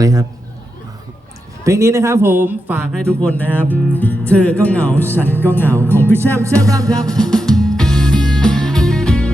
เลยครับ เพลงนี้นะครับผมฝากให้ทุกคนนะครับ เธอก็เหงาฉันก็เหงาของพี่แชมป์แชมป์รำครับ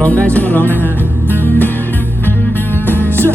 ร้องได้ช่วยกันร้องนะฮะเชื่อ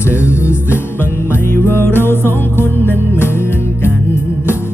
เธอรู้สึกบ้างไหมว่าเราสองคนนั้นเหมือนกัน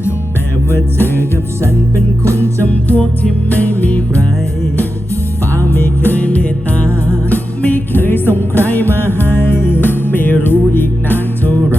ก็แบบว่าเธอกับฉันเป็นคนจำพวกที่ไม่มีใคร ส่งใครมาให้ ไม่รู้อีกนานเท่าไร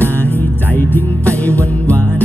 หายใจทิ้งไปวันวัน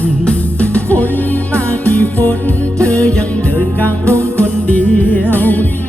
ฝนมากี่ฝน เธอยังเดินกลางร่มคนเดียว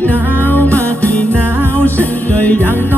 หนาวมากี่หนาว ฉันก็ยังนอน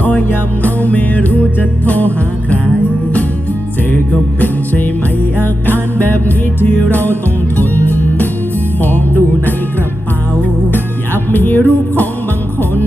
ร้อยยำเอาไม่รู้จะโทรหาใคร เธอก็เป็นใช่ไหมอาการแบบนี้ที่เราต้องทน มองดูในกระเป๋า อยากมีรูปของบางคน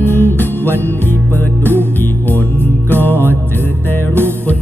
วันนี้เปิดดูกี่คน ก็เจอแต่รูปคน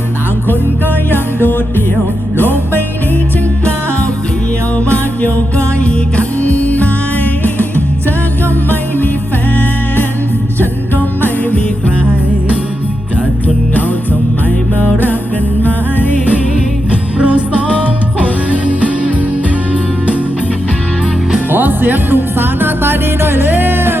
สียงหนุ่มสาวหน้าตาดีหน่อยเร็ว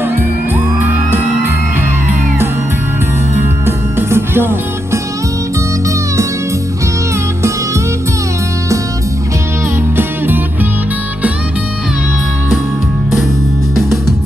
สุดยอด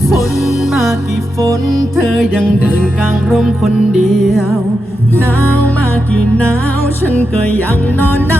ฝนมากี่ฝนเธอยังเดินกลางร่มคนเดียว หนาวมากี่หนาว ฉันก็ยังนอนหนาว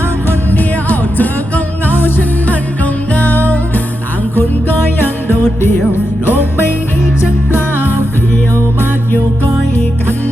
ดเดียว โลกใบนี้ฉันเปล่าเปลี่ยวมาเกี่ยวก้อยกัน